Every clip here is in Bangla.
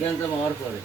গ্যাঞ্জাম হওয়ার পরে।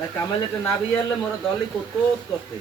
আর কামাইলেটা না বিয়ে আনলে মোরা দলই কত করতে।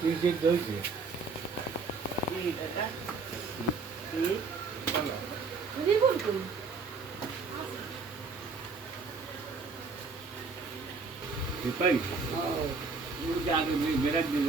তুই যে দইছে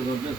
করতে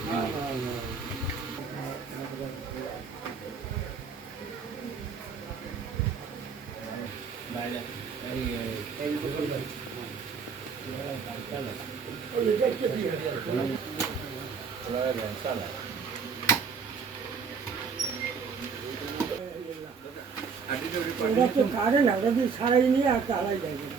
ওরা তো কাটে না ওরা দিয়ে সারাই নিয়ে আর তালাই যায় না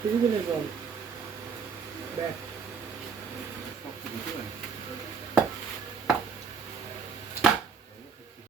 কিছু করে জল ব্যাগ